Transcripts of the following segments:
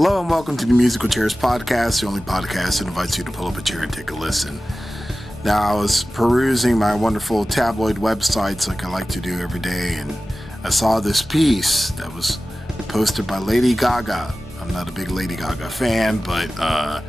Hello and welcome to the Musical Chairs Podcast, the only podcast that invites you to pull up a chair and take a listen. Now, I was perusing my wonderful tabloid websites like I like to do every day, and I saw this piece that was posted by Lady Gaga. I'm not a big Lady Gaga fan, but uh,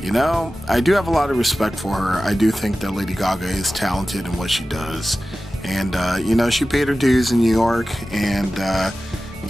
you know, I do have a lot of respect for her. I do think that Lady Gaga is talented in what she does, and uh, you know, she paid her dues in New York, and uh,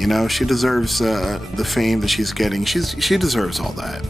you know, she deserves uh, the fame that she's getting. She's she deserves all that.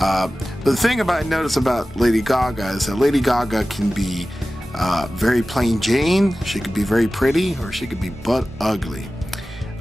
Uh, but the thing about I notice about Lady Gaga is that Lady Gaga can be uh, very plain Jane. She could be very pretty, or she could be butt ugly.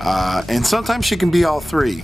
Uh, and sometimes she can be all three.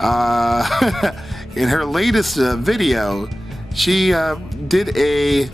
Uh, in her latest uh, video, she did a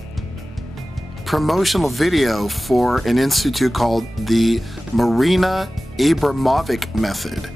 promotional video for an institute called the Marina Abramovic Method.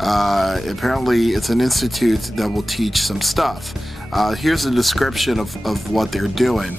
Uh, apparently, it's an institute that will teach some stuff. Uh, here's a description of, of what they're doing.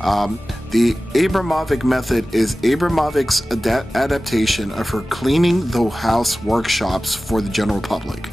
Um, the Abramovic method is Abramovic's ad- adaptation of her cleaning the house workshops for the general public.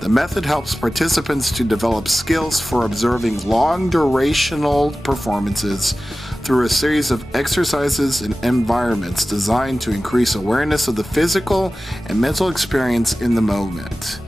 The method helps participants to develop skills for observing long durational performances through a series of exercises and environments designed to increase awareness of the physical and mental experience in the moment.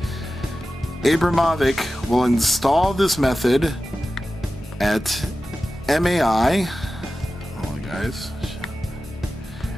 Abramovic will install this method at MAI. Guys.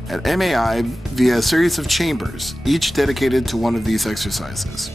At MAI via a series of chambers, each dedicated to one of these exercises.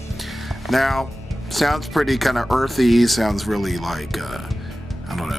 Now, sounds pretty kind of earthy, sounds really like, uh, I don't know,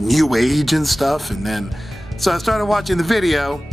new age and stuff. And then, so I started watching the video,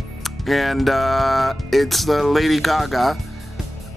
and uh, it's the Lady Gaga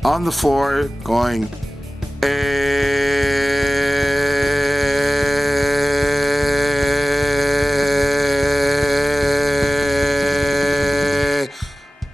on the floor going, "Eh,"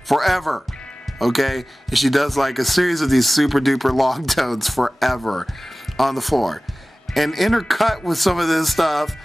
forever. Okay? And she does like a series of these super duper long tones forever on the floor. And intercut with some of this stuff,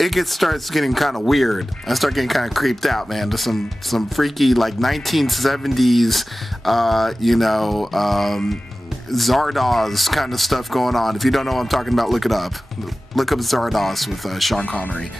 it gets starts getting kind of weird. I start getting kind of creeped out, man, to some some freaky like 1970s, uh, you know, um, Zardoz kind of stuff going on. If you don't know what I'm talking about, look it up. Look up Zardoz with uh, Sean Connery.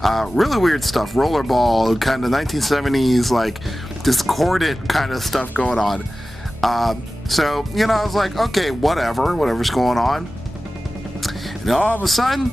Uh, really weird stuff. Rollerball, kind of 1970s, like discordant kind of stuff going on. Uh, so, you know, I was like, okay, whatever, whatever's going on. And all of a sudden,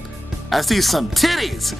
I see some titties.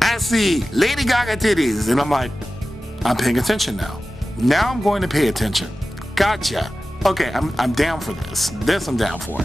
I see Lady Gaga titties. And I'm like, I'm paying attention now. Now I'm going to pay attention. Gotcha. Okay, I'm, I'm down for this. This I'm down for.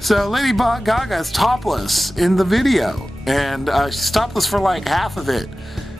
So Lady Gaga is topless in the video. And uh, she's topless for like half of it.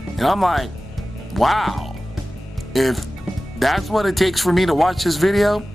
And I'm like, wow. If that's what it takes for me to watch this video,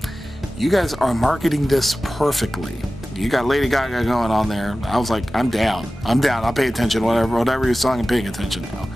you guys are marketing this perfectly. You got Lady Gaga going on there. I was like, I'm down. I'm down. I'll pay attention. Whatever, whatever you're song, I'm paying attention now.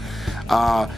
Uh,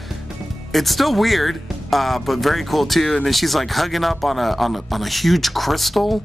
it's still weird, uh, but very cool too. And then she's like hugging up on a on a, on a huge crystal.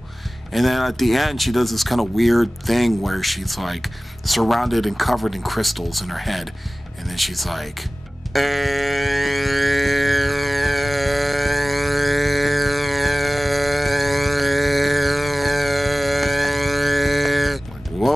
And then at the end, she does this kind of weird thing where she's like surrounded and covered in crystals in her head. And then she's like,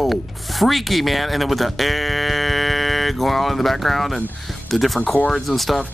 whoa, freaky man. And then with the eh going on in the background and the different chords and stuff.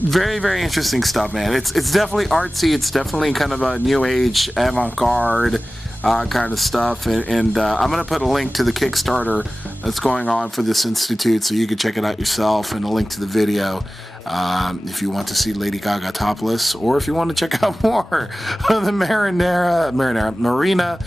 Very, very interesting stuff, man. It's it's definitely artsy. It's definitely kind of a new age, avant-garde uh, kind of stuff. And, and uh, I'm gonna put a link to the Kickstarter that's going on for this institute, so you can check it out yourself, and a link to the video. Um, if you want to see Lady Gaga topless, or if you want to check out more of the Marinara, Marinara, Marina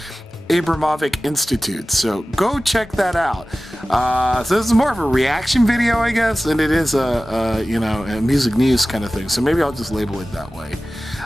Abramovic Institute. So go check that out. Uh, so this is more of a reaction video, I guess, and it is a, a, you know a music news kind of thing. So maybe I'll just label it that way.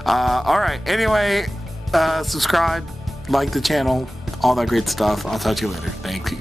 Uh, all right. Anyway, uh, subscribe, like the channel, all that great stuff. I'll talk to you later. Thank you.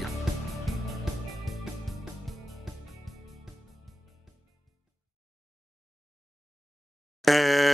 And